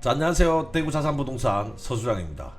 자, 안녕하세요. 대구 자산부동산 서수장입니다.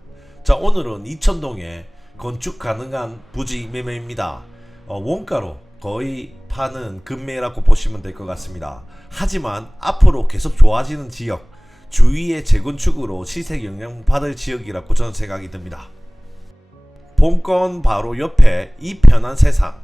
자, 오늘은 이천동에 건축 가능한 부지 매매입니다. 어, 원가로 거의 파는 금매라고 보시면 될 것 같습니다. 하지만 앞으로 계속 좋아지는 지역, 주위의 재건축으로 시세 영향 받을 지역이라고 저는 생각이 듭니다. 본건 바로 옆에 이 편한 세상,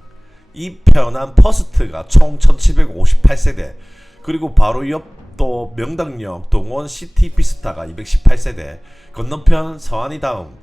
이 편한 퍼스트가 총 1758세대, 그리고 바로 옆 또 명당역 동원 시티 비스타가 218세대, 건너편 서안이 다음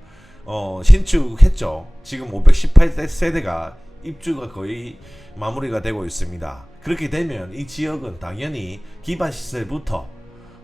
어, 신축했죠. 지금 518세대가 입주가 거의 마무리가 되고 있습니다. 그렇게 되면 이 지역은 당연히 기반 시설부터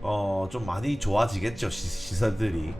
어, 좀 많이 좋아지겠죠. 시, 시설들이.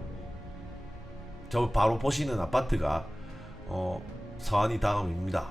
저 바로 보시는 아파트가 어, 서안이 다음입니다.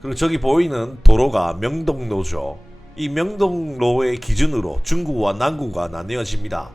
그리고 저기 보이는 도로가 명동로죠. 이 명동로의 기준으로 중구와 남구가 나뉘어집니다.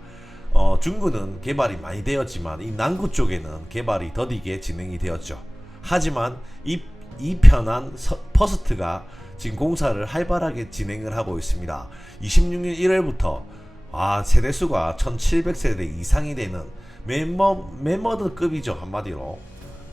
어, 중구는 개발이 많이 되었지만 이 남구 쪽에는 개발이 더디게 진행이 되었죠. 하지만 이, 이 편한 서- 퍼스트가 지금 공사를 활발하게 진행을 하고 있습니다. 26년 1월부터 아, 세대수가 1700세대 이상이 되는 멤버, 멤버드급이죠 한마디로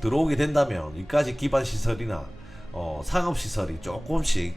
들어오게 된다면 이까지 기반 시설이나 어, 상업 시설이 조금씩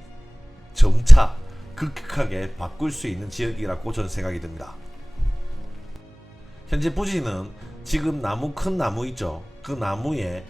점차 급격하게 바꿀 수 있는 지역이라고 저는 생각이 듭니다. 현재 부지는 지금 나무 큰 나무 있죠. 그 나무에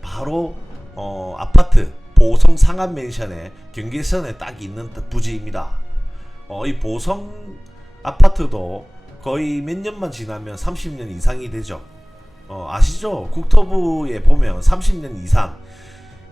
바로 어, 아파트 보성 상암 맨션의 경계선에 딱 있는 부지입니다. 어, 이 보성 아파트도 거의 몇 년만 지나면 30년 이상이 되죠. 어, 아시죠? 국토부에 보면 30년 이상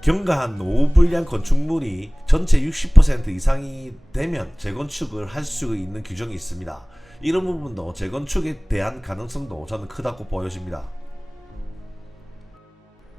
경가한 노후 불량 건축물이 전체 60% 이상이 되면 재건축을 할 수 있는 규정이 있습니다. 이런 부분도 재건축에 대한 가능성도 저는 크다고 보여집니다.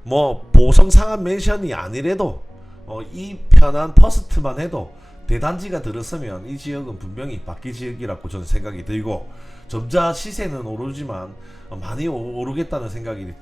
뭐 보성 상한 맨션이 아니래도 어, 이 편한 퍼스트만 해도 대단지가 들었으면 이 지역은 분명히 바퀴 지역이라고 저는 생각이 들고 점차 시세는 오르지만 어, 많이 오- 오르겠다는 생각이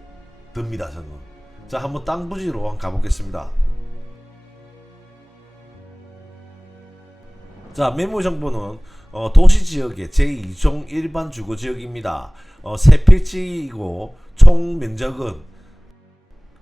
듭니다 저는 자 한번 땅 부지로 한번 가보겠습니다 자 매물 정보는 어, 도시 지역의 제2종 일반 주거 지역입니다 어, 세 필지이고 총 면적은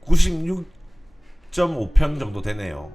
96.5평 정도 되네요.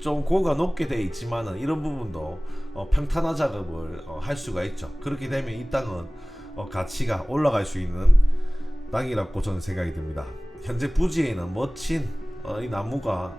좀 고가 높게 돼 있지만은 이런 부분도 어, 평탄화 작업을 어, 할 수가 있죠. 그렇게 되면 이 땅은 어, 가치가 올라갈 수 있는 땅이라고 저는 생각이 듭니다. 현재 부지에는 멋진 어, 이 나무가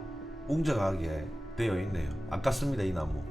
웅장하게 되어 있네요. 아깝습니다 이 나무.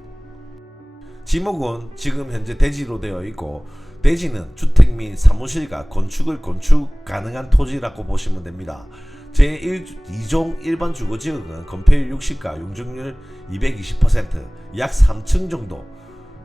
지목은 지금 현재 대지로 되어 있고 대지는 주택 및 사무실과 건축을 건축 가능한 토지라고 보시면 됩니다. 제2종 일반 주거지역은 건폐율 60과 용적률 220%약 3층 정도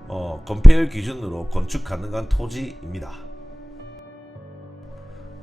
어, 건폐율 기준으로 건축 가능한 토지입니다.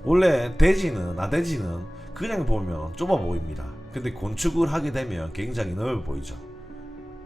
원래 대지는 나대지는 그냥 보면 좁아 보입니다. 근데 건축을 하게 되면 굉장히 넓어 보이죠.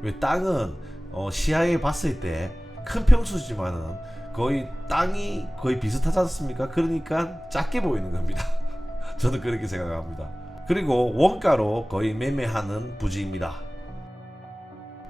왜 땅은 어, 시야에 봤을 때 큰 평수지만은 거의 땅이 거의 비슷하지 않습니까? 그러니까 작게 보이는 겁니다. 저는 그렇게 생각합니다. 그리고 원가로 거의 매매하는 부지입니다.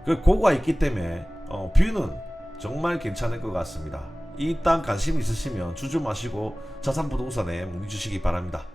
그 고가 있기 때문에 어, 뷰는 정말 괜찮을 것 같습니다. 이 땅 관심 있으시면 주저 마시고 자산부동산에 문의 주시기 바랍니다.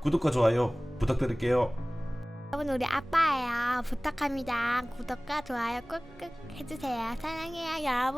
구독과 좋아요 부탁드릴게요. 여러분 우리 아빠예요. 부탁합니다. 구독과 좋아요 꾹꾹 해주세요. 사랑해요 여러분.